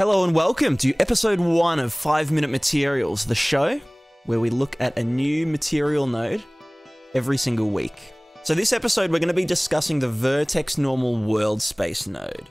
Hello and welcome to episode one of 5 Minute Materials, the show where we look at a new material node every single week. So, this episode, we're going to be discussing the Vertex Normal World Space node.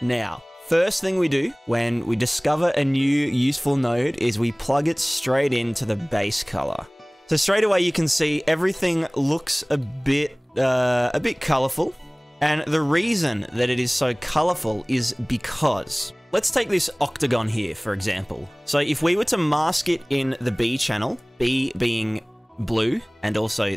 Now, first thing we do when we discover a new useful node is we plug it straight into the base color. So, straight away, you can see everything looks a bit, uh, a bit colorful. And the reason that it is so colorful is because Let's take this octagon here, for example. So if we were to mask it in the B channel, B being blue, and also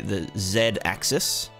the Z axis,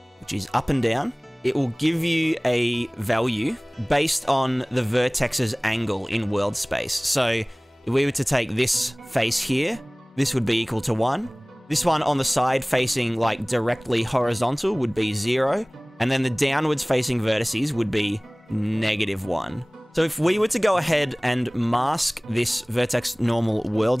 which is up and down, it will give you a value based on the vertex's angle in world space. So if we were to take this face here, this would be equal to 1. This one on the side facing like directly horizontal would be 0. And then the downwards facing vertices would be negative 1. So if we were to go ahead and mask this vertex normal world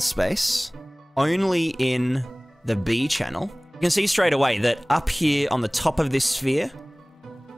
space only in the B channel, you can see straight away that up here on the top of this sphere,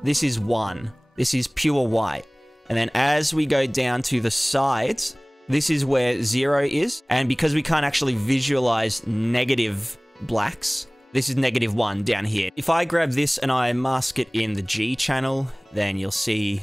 this is 1. This is pure white. And then as we go down to the sides, this is where 0 is. And because we can't actually visualize negative blacks, this is negative 1 down here. If I grab this and I mask it in the G channel, then you'll see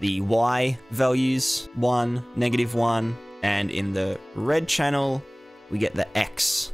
the Y values, 1, negative 1, and in the red channel, we get the X,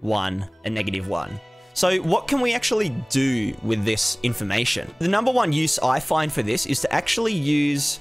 1, and negative 1. So what can we actually do with this information? The number one use I find for this is to actually use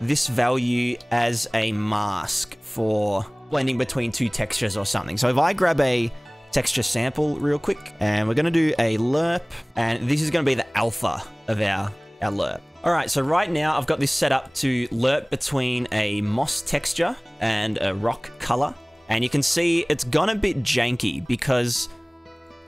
this value as a mask for blending between two textures or something. So if I grab a texture sample real quick, and we're gonna do a lerp, and this is gonna be the alpha of our, our lerp. All right, so right now I've got this set up to lerp between a moss texture and a rock color. And you can see it's gone a bit janky because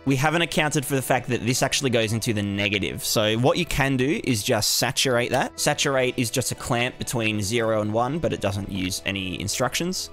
we haven't accounted for the fact that this actually goes into the negative. So what you can do is just saturate that. Saturate is just a clamp between 0 and 1, but it doesn't use any instructions.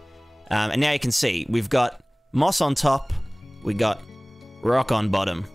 Um, and now you can see we've got moss on top, we've got rock on bottom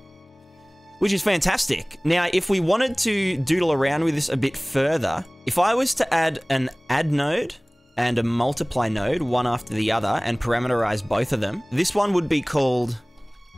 which is fantastic. Now, if we wanted to doodle around with this a bit further, if I was to add an add node and a multiply node, one after the other, and parameterize both of them, this one would be called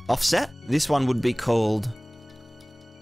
offset. This one would be called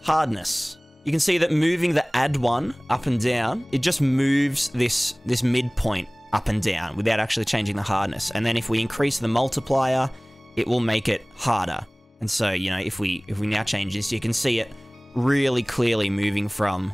hardness. You can see that moving the add one up and down, it just moves this, this midpoint up and down without actually changing the hardness. And then if we increase the multiplier, it will make it harder. And so, you know, if we if we now change this, you can see it really clearly moving from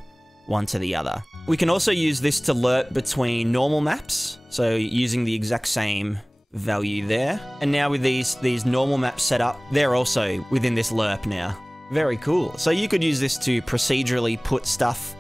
one to the other. We can also use this to lerp between normal maps, so using the exact same value there. And now with these these normal maps set up, they're also within this lerp now. Very cool. So you could use this to procedurally put stuff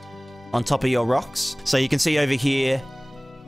on top of your rocks. So you can see over here,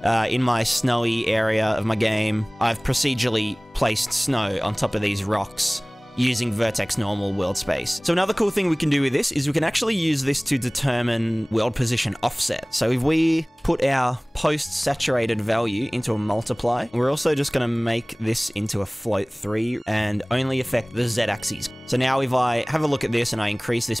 uh, in my snowy area of my game, I've procedurally placed snow on top of these rocks using vertex normal world space. So another cool thing we can do with this is we can actually use this to determine world position offset. So if we put our post saturated value into a multiply, we're also just going to make this into a float 3 and only affect the z axis. So now if I have a look at this and I increase this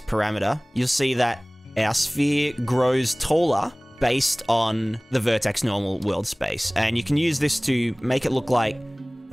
parameter, you'll see that our sphere grows taller based on the vertex normal world space. And you can use this to make it look like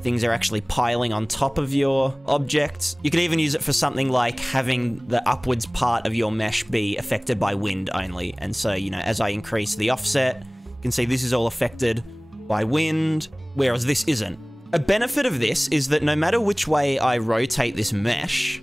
things are actually piling on top of your object. You could even use it for something like having the upwards part of your mesh be affected by wind only. And so, you know, as I increase the offset, you can see this is all affected by wind, whereas this isn't. A benefit of this is that no matter which way I rotate this mesh,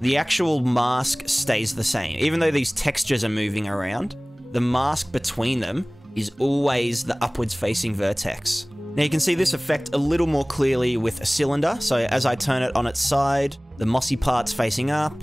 the actual mask stays the same. Even though these textures are moving around, the mask between them is always the upwards facing vertex. Now you can see this effect a little more clearly with a cylinder. So as I turn it on its side, the mossy part's facing up.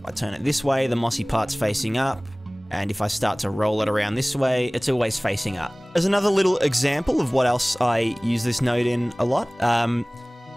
If I turn it this way, the mossy part's facing up. And if I start to roll it around this way, it's always facing up. As another little example of what else I use this node in a lot, um,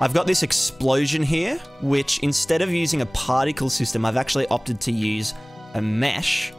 I've got this explosion here, which instead of using a particle system, I've actually opted to use a mesh,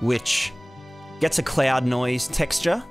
which gets a cloud noise texture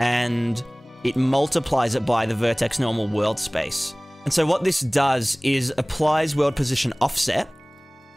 and it multiplies it by the vertex normal world space. And so what this does is applies world position offset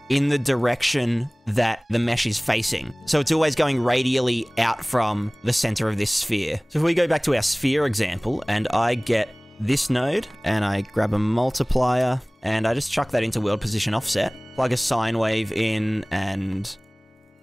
in the direction that the mesh is facing. So it's always going radially out from the center of this sphere. So if we go back to our sphere example and I get this node and I grab a multiplier and I just chuck that into world position offset, plug a sine wave in and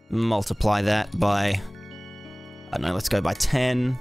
multiply that by, I don't know, let's go by 10.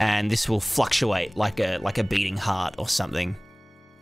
And this will fluctuate like a like a beating heart or something.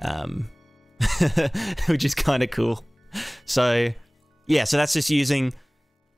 Um, which is kind of cool. So, yeah, so that's just using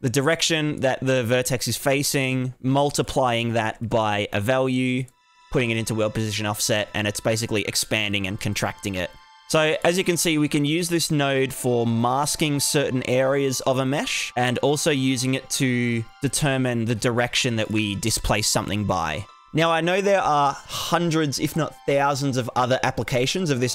the direction that the vertex is facing, multiplying that by a value, putting it into world position offset, and it's basically expanding and contracting it. So as you can see, we can use this node for masking certain areas of a mesh and also using it to determine the direction that we displace something by. Now, I know there are hundreds, if not thousands, of other applications of this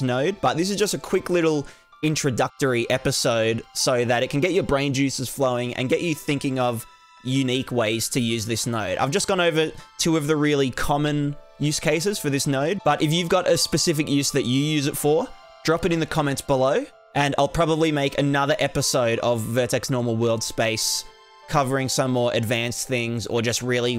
node, but this is just a quick little introductory episode so that it can get your brain juices flowing and get you thinking of unique ways to use this node. I've just gone over two of the really common use cases for this node, but if you've got a specific use that you use it for, drop it in the comments below, and I'll probably make another episode of Vertex Normal World Space covering some more advanced things or just really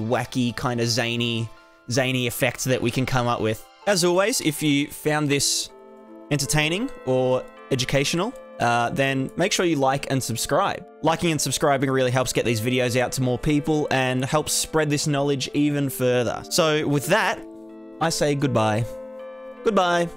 wacky, kind of zany zany effects that we can come up with. As always, if you found this entertaining or educational, uh, then make sure you like and subscribe. Liking and subscribing really helps get these videos out to more people and helps spread this knowledge even further. So with that, I say goodbye. Goodbye.